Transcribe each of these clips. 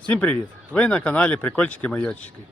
Всім привіт! Ви на каналі Прикольчики Майотчики.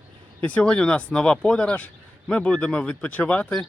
І сьогодні у нас нова подорож. Ми будемо відпочивати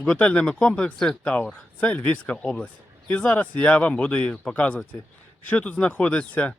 в готельному комплексі Таур. Це Львівська область. І зараз я вам буду показувати, що тут знаходиться,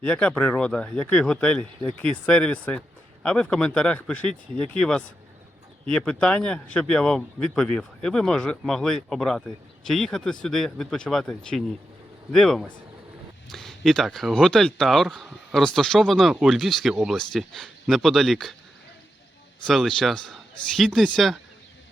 яка природа, який готель, які сервіси. А ви в коментарях пишіть, які у вас є питання, щоб я вам відповів. І ви могли обрати, чи їхати сюди відпочивати, чи ні. Дивимось. І так, готель Таур розташовано у Львівській області, неподалік селища Східниця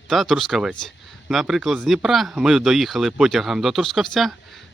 та Трускавець. Наприклад, з Дніпра ми доїхали потягом до Трускавця,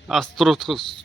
а з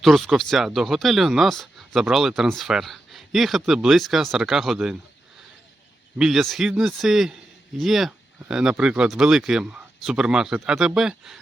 Трускавця до готелю нас забрали трансфер. Їхати близько 40 годин. Біля східниці є, е, наприклад, великий супермаркет АТБ,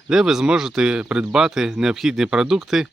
де ви зможете придбати необхідні продукти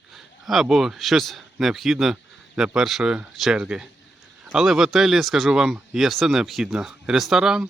або щось необхідне для першої черги. Але в готелі, скажу вам, є все необхідне. Ресторан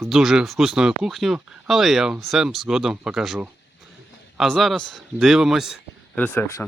з дуже вкусною кухнею, але я вам все згодом покажу. А зараз дивимось ресепшн.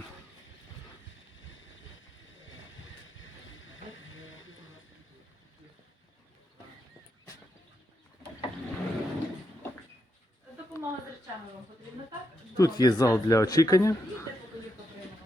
Тут є зал для очікування,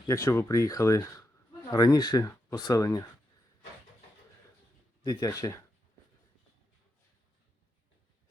якщо ви приїхали раніше поселення. Дитяче.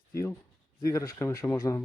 Стіл з іграшками, що можна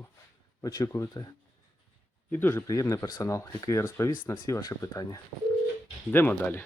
очікувати. І дуже приємний персонал, який розповість на всі ваші питання. Йдемо далі.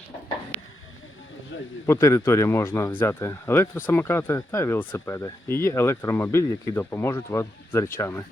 По території можна взяти електросамокати та велосипеди. І є електромобіль, який допоможуть вам з речами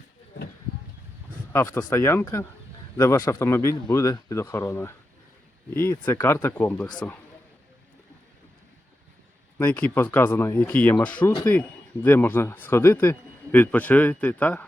автостоянка, де ваш автомобіль буде під охороною. І це карта комплексу, на якій показано, які є маршрути, де можна сходити, відпочити та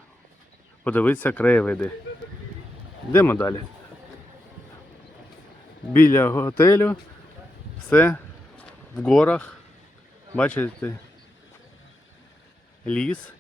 подивитися краєвиди. Йдемо далі. Біля готелю все в горах. Бачите, ліс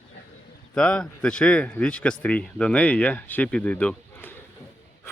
та тече річка Стрій. До неї я ще підійду.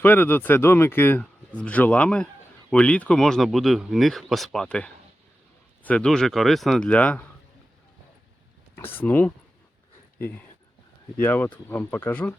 Впереду це домики з бджолами. Улітку можна буде в них поспати. Це дуже корисно для сну. І я от вам покажу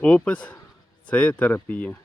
опис цієї терапії.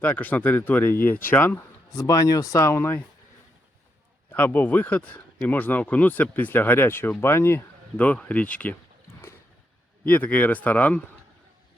Також на території є чан з банею сауною або виход, і можна окунутися після гарячої бані до річки. Є такий ресторан,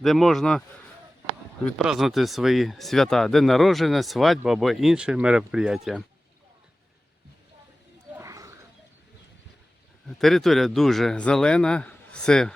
де можна відпразнувати свої свята, день народження, свадьбу або інші мероприятия. Територія дуже зелена, все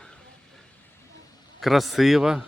красиво.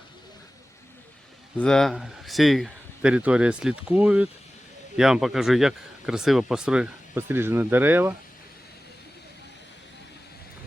За всією територією слідкують. Я вам покажу, як красиво постріжені дерева.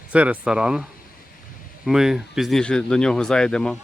Це ресторан. Ми пізніше до нього зайдемо.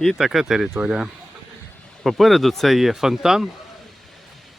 І така територія. Попереду це є фонтан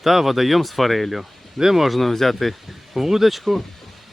та водойом з форелью, де можна взяти вудочку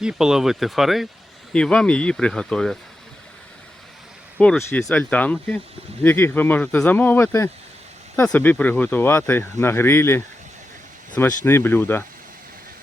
і половити форель, і вам її приготовлять. Поруч є альтанки, яких ви можете замовити та собі приготувати на грилі смачні блюда.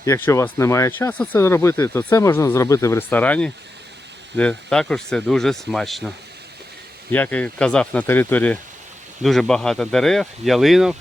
Якщо у вас немає часу це зробити, то це можна зробити в ресторані, де також це дуже смачно. Як і казав, на території дуже багато дерев, ялинок.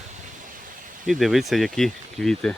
І дивіться, які квіти.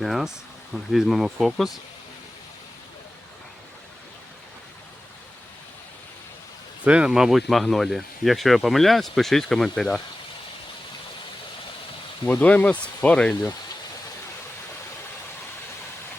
Зараз візьмемо фокус. Це, мабуть, магнолія. Якщо я помиляюсь, пишіть в коментарях. Водойма з форелью.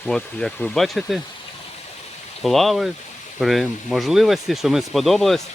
От, як ви бачите, плавають при можливості, що мені сподобалось.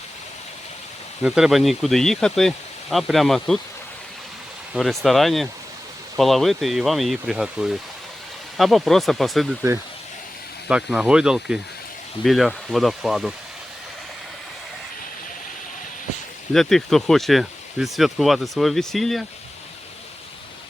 Не треба нікуди їхати, а прямо тут, в ресторані, половити і вам її приготують. Або просто посидити так на гойдалки біля водопаду. Для тих, хто хоче відсвяткувати своє весілля,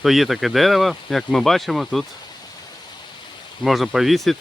то є таке дерево, як ми бачимо, тут можна повісити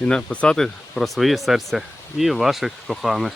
і написати про своє серце і ваших коханих.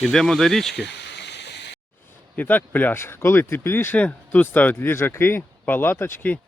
Йдемо до річки. І так пляж. Коли тепліше, тут ставлять ліжаки, палаточки,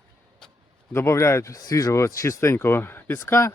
додають свіжого чистенького піска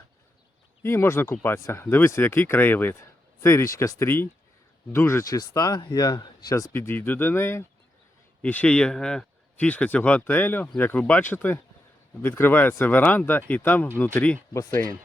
і можна купатися. Дивіться, який краєвид. Це річка Стрій, дуже чиста. Я зараз підійду до неї. І ще є е, фішка цього готелю, як ви бачите, відкривається веранда і там внутрі басейн.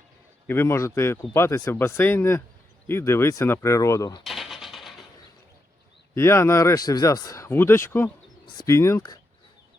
І ви можете купатися в басейні і дивитися на природу. Я нарешті взяв вудочку, спінінг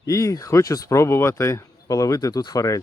і хочу спробувати половити тут форель.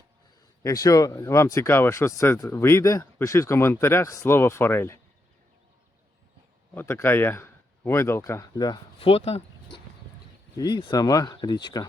Якщо вам цікаво, що це вийде, пишіть в коментарях слово форель. Ось така є гойдалка для фото і сама річка.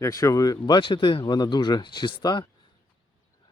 Якщо ви бачите, вона дуже чиста,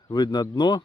видно дно.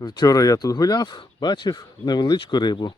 Вчора я тут гуляв, бачив невеличку рибу.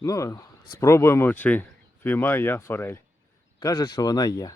Ну, спробуємо, чи піймаю я форель. Каже, що вона є.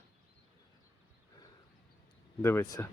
Дивіться.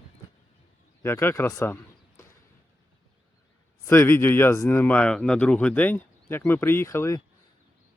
Яка краса. Це відео я знімаю на другий день, як ми приїхали.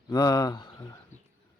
На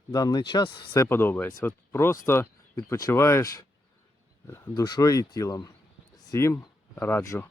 даний час все подобається. От просто відпочиваєш душою і тілом. Всім раджу.